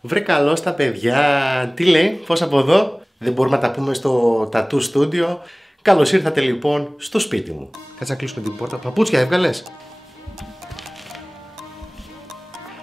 Βρε καλό στα παιδιά. Τι λέει, πώς από εδώ. Δεν μπορούμε να τα πούμε στο Tattoo Studio. Καλώς ήρθατε λοιπόν στο σπίτι μου. Κάτσε να κλείσουμε την πόρτα. Παπούτσια έβγαλες;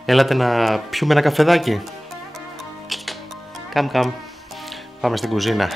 Έλατε να πιούμε ένα καφεδάκι; Καμ καμ. Πάμε στην κουζίνα.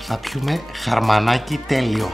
Θα πιούμε χαρμανάκι τέλειο.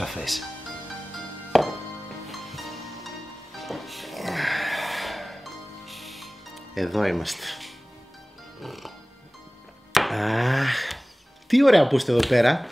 Καφές. Εδώ είμαστε. Αχ, τι ωραία που είστε εδώ πέρα.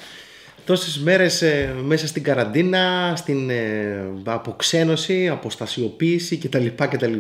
Τόσες μέρες ε, μέσα στην καραντίνα, στην ε, αποξένωση, αποστασιοποίηση κτλ. κτλ.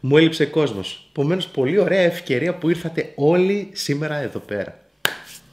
Μου έλειψε κόσμος. Επομένως, πολύ ωραία ευκαιρία που ήρθατε όλοι σήμερα εδώ πέρα.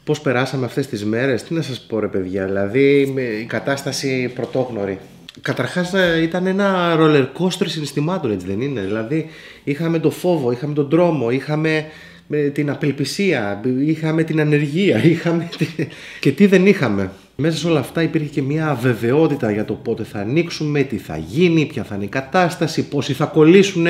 Πώς περάσαμε αυτές τις μέρες, τι να σας πω ρε παιδιά, δηλαδή με- η κατάσταση πρωτόγνωρη. Καταρχάς ε, ήταν ένα roller coaster συναισθημάτων έτσι δεν είναι, δηλαδή είχαμε το φόβο, είχαμε τον τρόμο, είχαμε ε, την απελπισία, είχαμε την ανεργία, είχαμε τη- και τι δεν είχαμε; Μέσα σε όλα αυτά υπήρχε και μια αβεβαιότητα για το πότε θα ανοίξουμε, τι θα γίνει, ποια θα είναι η κατάσταση, πόσοι θα κολλήσουν,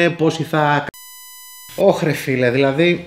πόσοι θα... Όχι ρε φίλε, δηλαδή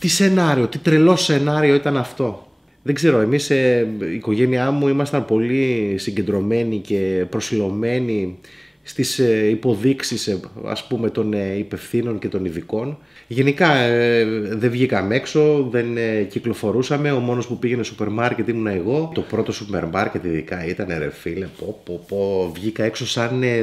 τι σενάριο, τι τρελό σενάριο ήταν αυτό; Δεν ξέρω, εμείς ε, η οικογένειά μου ήμασταν πολύ συγκεντρωμένοι και προσιλωμένοι στις ε, υποδείξεις ε, ας πούμε των ε, υπευθύνων και των ειδικών. Γενικά ε, δεν βγήκαμε έξω, δεν ε, κυκλοφορούσαμε, ο μόνος που πήγαινε σούπερ μάρκετ ήμουν εγώ. Το πρώτο σούπερ μάρκετ ειδικά ήταν ρε φίλε, πω, πω, πω, βγήκα έξω σαν ε,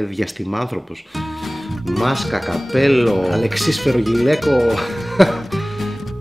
διαστημάνθρωπος. Μάσκα, καπέλο, αλεξίσφαιρο γυλαίκο,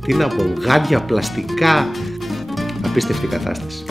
τι να πω, γάντια, πλαστικά. Απίστευτη κατάσταση.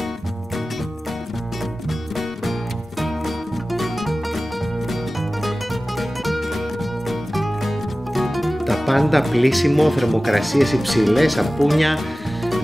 Τα πάντα πλήσιμο, θερμοκρασίες υψηλές, σαπούνια,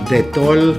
ντετόλ,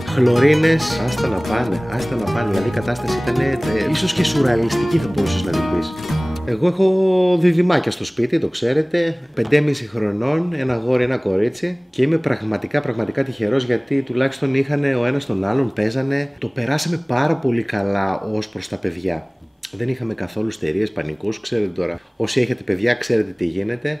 χλωρίνες. Άστα να πάνε, άστα να πάνε. Δηλαδή η κατάσταση ήταν ε, ίσως και σουρεαλιστική θα μπορούσες να την πεις. Εγώ έχω διδυμάκια στο σπίτι, το ξέρετε. 5,5 χρονών, ένα γόρι, ένα κορίτσι. Και είμαι πραγματικά, πραγματικά τυχερός γιατί τουλάχιστον είχαν ο ένας τον άλλον, παίζανε. Το περάσαμε πάρα πολύ καλά ως προς τα παιδιά. Δεν είχαμε καθόλου στερείες, πανικούς, ξέρετε τώρα. Όσοι έχετε παιδιά, ξέρετε τι γίνεται.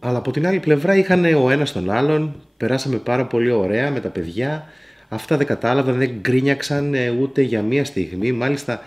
Αλλά από την άλλη πλευρά είχαν ο ένας τον άλλον. Περάσαμε πάρα πολύ ωραία με τα παιδιά. Αυτά δεν κατάλαβαν, δεν γκρίνιαξαν ε, ούτε για μία στιγμή. Μάλιστα,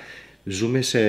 ζούμε σε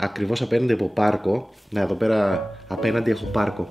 ακριβώς απέναντι από πάρκο. Να, εδώ πέρα απέναντι έχω πάρκο.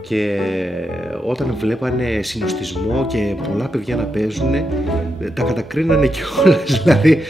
Και όταν βλέπανε συνοστισμό και πολλά παιδιά να παίζουν, ε, τα κατακρίνανε κιόλα. Δηλαδή,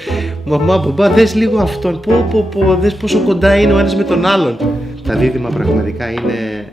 μαμά, μπαμπά, δες λίγο αυτόν. Πω, πω, πω, δες πόσο κοντά είναι ο ένας με τον άλλον. Τα δίδυμα πραγματικά είναι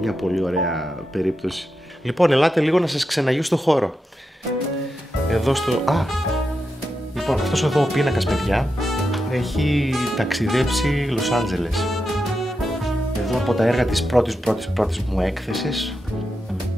μια πολύ ωραία περίπτωση. Λοιπόν, ελάτε λίγο να σας ξεναγιώ στο χώρο. Εδώ στο... Α, λοιπόν, αυτός εδώ ο πίνακας, παιδιά, έχει ταξιδέψει Λος Άντζελες. Εδώ από τα έργα της πρώτης πρώτης πρώτης μου έκθεσης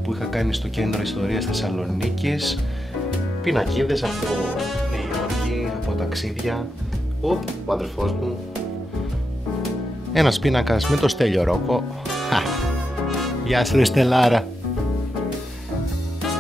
που είχα κάνει στο Κέντρο Ιστορίας Θεσσαλονίκης πινακίδες από Νέα Υόρκη, από ταξίδια ο, ο αδερφός μου ένας πίνακας με το Στέλιο Ρόκο Χα. Γεια σου ρε Στελάρα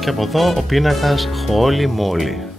και από εδώ ο πίνακας Holy Moly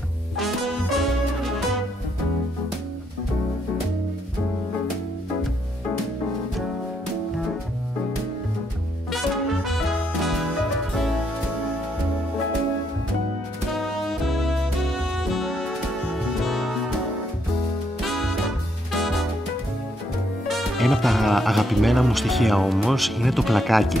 Ένα από τα αγαπημένα μου στοιχεία όμως είναι το πλακάκι.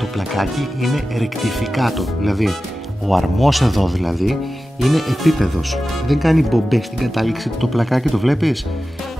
Το πλακάκι είναι ρεκτιφικάτο, δηλαδή ο αρμός εδώ δηλαδή είναι επίπεδος. Δεν κάνει μπομπέ στην κατάληξη το πλακάκι, το βλέπεις;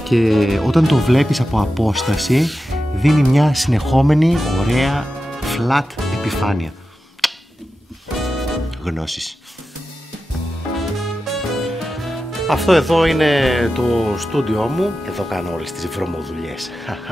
Και όταν το βλέπεις από απόσταση δίνει μια συνεχόμενη, ωραία, flat επιφάνεια. Γνώσεις. Αυτό εδώ είναι το στούντιό μου. Εδώ κάνω όλες τις βρωμοδουλειές.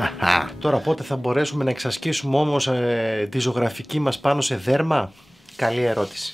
Τώρα πότε θα μπορέσουμε να εξασκήσουμε όμως ε, τη ζωγραφική μας πάνω σε δέρμα; Καλή ερώτηση.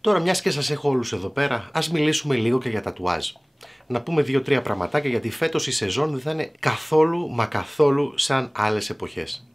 Τώρα μιας και σας έχω όλους εδώ πέρα, ας μιλήσουμε λίγο και για τατουάζ. Να πούμε δύο-τρία πραγματάκια γιατί φέτος η σεζόν δεν θα είναι καθόλου μα καθόλου σαν άλλες εποχές.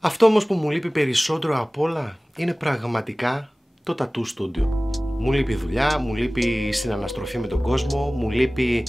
Αυτό όμως που μου λείπει περισσότερο απ' όλα είναι πραγματικά το τατού στούντιο. Μου λείπει η δουλειά, μου λείπει η συναναστροφή με τον κόσμο, μου λείπει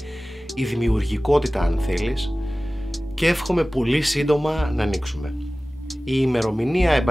η δημιουργικότητα αν θέλεις και εύχομαι πολύ σύντομα να ανοίξουμε. Η ημερομηνία εν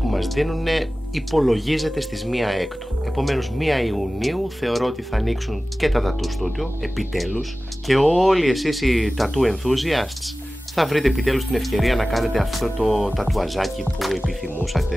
που μας δίνουν υπολογίζεται στις 1 έκτου. Επομένως 1 Ιουνίου θεωρώ ότι θα ανοίξουν και τα tattoo studio επιτέλους και όλοι εσείς οι tattoo enthusiasts θα βρείτε επιτέλους την ευκαιρία να κάνετε αυτό το τατουαζάκι που επιθυμούσατε.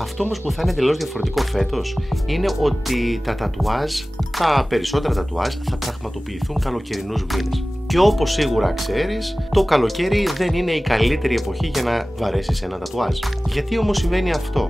Αυτό όμως που θα είναι τελώς διαφορετικό φέτος είναι ότι τα τατουάζ, τα περισσότερα τατουάζ θα πραγματοποιηθούν καλοκαιρινούς μήνες. Και όπως σίγουρα ξέρεις, το καλοκαίρι δεν είναι η καλύτερη εποχή για να βαρέσεις ένα τατουάζ. Γιατί όμως συμβαίνει αυτό;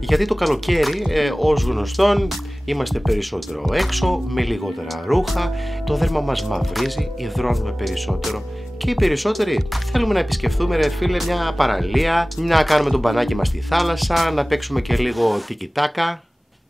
Γιατί το καλοκαίρι, ε, ως γνωστόν, είμαστε περισσότερο έξω, με λιγότερα ρούχα, το δέρμα μας μαυρίζει, υδρώνουμε περισσότερο και οι περισσότεροι θέλουμε να επισκεφθούμε ρε φίλε μια παραλία, να κάνουμε τον πανάκι μας στη θάλασσα, να παίξουμε και λίγο τικιτάκα.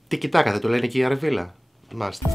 Τικιτάκα δεν το λένε και η Αρβίλα. Μάστε.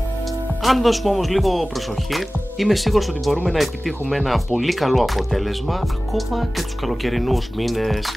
Αν δώσουμε όμως λίγο προσοχή, είμαι σίγουρος ότι μπορούμε να επιτύχουμε ένα πολύ καλό αποτέλεσμα ακόμα και τους καλοκαιρινούς μήνες.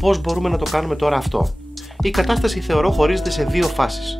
Πώς μπορούμε να το κάνουμε τώρα αυτό; Η κατάσταση θεωρώ χωρίζεται σε δύο φάσεις.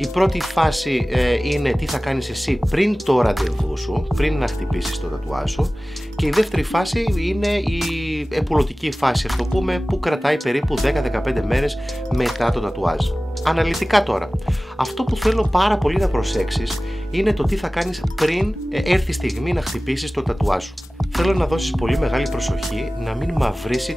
Η πρώτη φάση ε, είναι τι θα κάνεις εσύ πριν το ραντεβού σου, πριν να χτυπήσεις το τατουά σου και η δεύτερη φάση είναι η επουλωτική φάση, ας το πούμε, που κρατάει περίπου 10-15 μέρες μετά το τατουάζ. Αναλυτικά τώρα, αυτό που θέλω πάρα πολύ να προσέξεις είναι το τι θα κάνεις πριν ε, έρθει η στιγμή να χτυπήσεις το τατουάζ σου. Θέλω να δώσεις πολύ μεγάλη προσοχή να μην μαυρίσει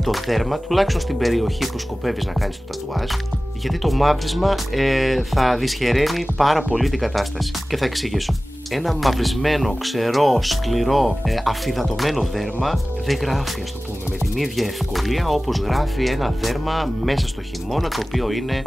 το δέρμα, τουλάχιστον στην περιοχή που σκοπεύεις να κάνεις το τατουάζ, γιατί το μαύρισμα ε, θα δυσχεραίνει πάρα πολύ την κατάσταση και θα εξηγήσω. Ένα μαυρισμένο, ξερό, σκληρό, ε, αφιδατωμένο δέρμα δεν γράφει ας το πούμε με την ίδια ευκολία όπως γράφει ένα δέρμα μέσα στο χειμώνα το οποίο είναι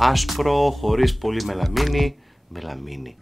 άσπρο, χωρίς πολύ μελαμίνη, μελαμίνη.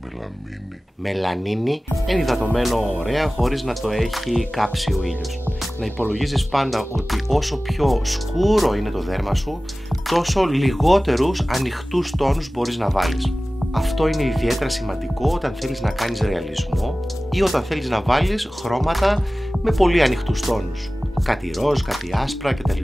Μελαμίνη. Μελανίνη, ενυδατωμένο ωραία χωρίς να το έχει κάψει ο ήλιος. Να υπολογίζεις πάντα ότι όσο πιο σκούρο είναι το δέρμα σου, τόσο λιγότερους ανοιχτούς τόνους μπορείς να βάλεις. Αυτό είναι ιδιαίτερα σημαντικό όταν θέλεις να κάνεις ρεαλισμό ή όταν θέλεις να βάλεις χρώματα με πολύ ανοιχτούς τόνους. Κάτι ροζ, κάτι άσπρα κτλ.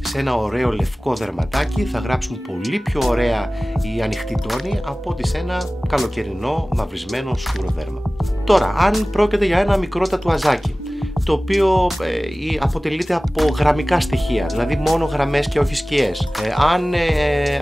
Σε ένα ωραίο λευκό δερματάκι θα γράψουν πολύ πιο ωραία οι ανοιχτοί τόνοι από ότι σε ένα καλοκαιρινό μαυρισμένο σκούρο δέρμα. Τώρα, αν πρόκειται για ένα μικρό τατουαζάκι, το οποίο ε, αποτελείται από γραμμικά στοιχεία, δηλαδή μόνο γραμμές και όχι σκιές. Ε, αν ε,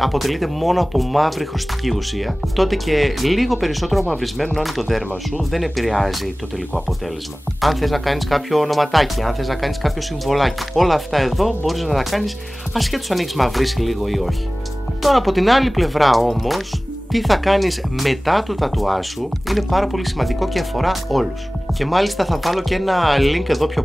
αποτελείται μόνο από μαύρη χρωστική ουσία, τότε και λίγο περισσότερο μαυρισμένο να είναι το δέρμα σου δεν επηρεάζει το τελικό αποτέλεσμα. Αν θες να κάνεις κάποιο ονοματάκι, αν θες να κάνεις κάποιο συμβολάκι, όλα αυτά εδώ μπορείς να τα κάνεις ασχέτως αν έχεις μαυρίσει λίγο ή όχι. Τώρα από την άλλη πλευρά όμως, τι θα κάνεις μετά το τατουά σου είναι πάρα πολύ σημαντικό και αφορά όλους. Και μάλιστα θα βάλω και ένα link εδώ πιο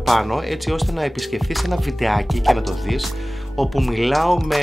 πάνω έτσι ώστε να επισκεφθείς ένα βιντεάκι και να το δεις όπου μιλάω με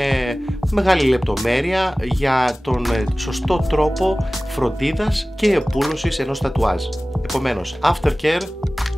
μεγάλη λεπτομέρεια για τον ε, σωστό τρόπο φροντίδας και επούλωσης ενός τατουάζ. Επομένως, aftercare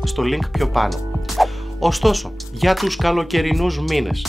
στο link πιο πάνω. Ωστόσο, για τους καλοκαιρινούς μήνες,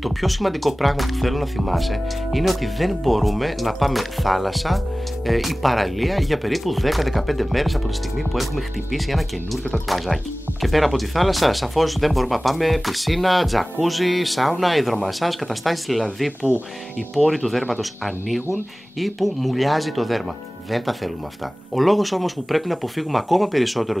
το πιο σημαντικό πράγμα που θέλω να θυμάσαι είναι ότι δεν μπορούμε να πάμε θάλασσα ε, ή παραλία για περίπου 10-15 μέρες από τη στιγμή που έχουμε χτυπήσει ένα καινούριο τατουαζάκι. Και πέρα από τη θάλασσα, σαφώς δεν μπορούμε να πάμε πισίνα, τζακούζι, σάουνα, υδρομασάζ, καταστάσεις δηλαδή που οι πόροι του δέρματος ανοίγουν ή που μουλιάζει το δέρμα. Δεν τα θέλουμε αυτά. Ο λόγος όμως που πρέπει να αποφύγουμε ακόμα περισσότερο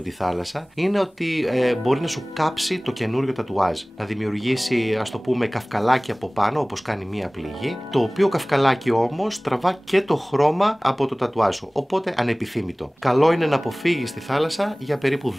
τη θάλασσα είναι ότι ε, μπορεί να σου κάψει το καινούριο τατουάζ. Να δημιουργήσει, ας το πούμε, καυκαλάκι από πάνω, όπως κάνει μία πληγή. Το οποίο καυκαλάκι όμως τραβά και το χρώμα από το τατουάζ σου. Οπότε ανεπιθύμητο. Καλό είναι να αποφύγεις τη θάλασσα για περίπου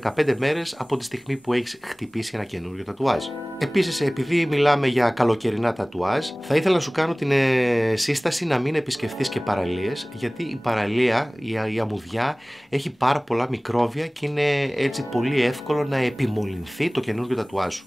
10-15 μέρες από τη στιγμή που έχεις χτυπήσει ένα καινούριο τατουάζ. Επίσης, επειδή μιλάμε για καλοκαιρινά τατουάζ, θα ήθελα να σου κάνω την ε, σύσταση να μην επισκεφθείς και παραλίες, γιατί η παραλία, η, η αμμουδιά, έχει πάρα πολλά μικρόβια και είναι έτσι πολύ εύκολο να επιμολυνθεί το καινούργιο τατουάζ σου.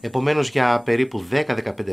Επομένως, για περίπου 10-15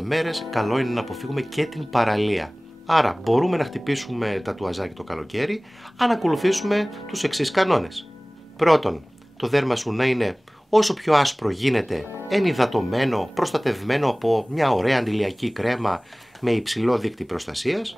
μέρες, καλό είναι να αποφύγουμε και την παραλία. Άρα, μπορούμε να χτυπήσουμε τατουαζάκι το καλοκαίρι αν ακολουθήσουμε τους εξής κανόνες. Πρώτον, το δέρμα σου να είναι όσο πιο άσπρο γίνεται, ενυδατωμένο, προστατευμένο από μια ωραία αντιλιακή κρέμα με υψηλό δίκτυ προστασίας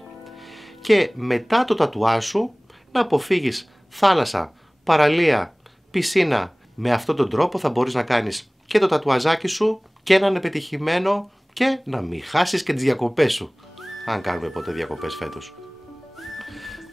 και μετά το τατουάζ σου να αποφύγεις θάλασσα, παραλία, πισίνα. Με αυτόν τον τρόπο θα μπορείς να κάνεις και το τατουαζάκι σου και έναν επιτυχημένο και να μην χάσεις και τις διακοπές σου. Αν κάνουμε ποτέ διακοπές φέτος.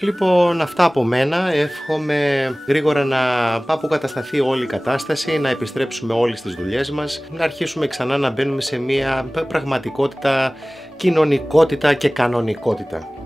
Λοιπόν, αυτά από μένα. Εύχομαι γρήγορα να αποκατασταθεί όλη η κατάσταση, να επιστρέψουμε όλοι στις δουλειές μας, να αρχίσουμε ξανά να μπαίνουμε σε μια πραγματικότητα, κοινωνικότητα και κανονικότητα.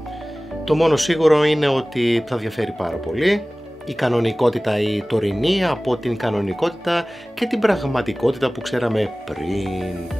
Το μόνο σίγουρο είναι ότι θα διαφέρει πάρα πολύ. Η κανονικότητα η τωρινή από την κανονικότητα και την πραγματικότητα που ξέραμε πριν.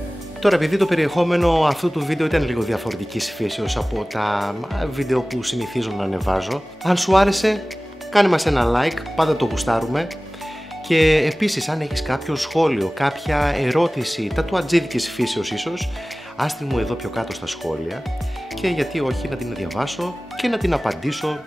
Τώρα επειδή το περιεχόμενο αυτού του βίντεο ήταν λίγο διαφορετικής φύσεως από τα βίντεο που συνηθίζω να ανεβάζω, αν σου άρεσε κάνε μας ένα like, πάντα το γουστάρουμε. Και επίσης αν έχεις κάποιο σχόλιο, κάποια ερώτηση, τα του ατζίδικης φύσεως ίσως, άστη μου εδώ πιο κάτω στα σχόλια και γιατί όχι να την διαβάσω και να την απαντήσω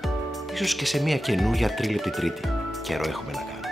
ίσως και σε μια καινούρια τρίλεπτη τρίτη. Καιρό έχουμε να κάνουμε.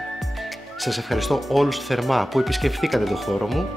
Σας ευχαριστώ όλους θερμά που επισκεφθήκατε το χώρο μου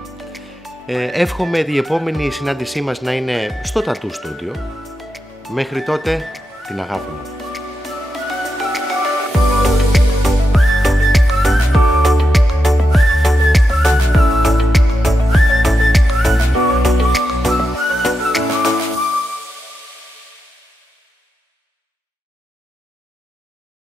ε, εύχομαι η επόμενη συνάντησή μας να είναι στο Tattoo Studio. Μέχρι τότε, την αγάπη μου.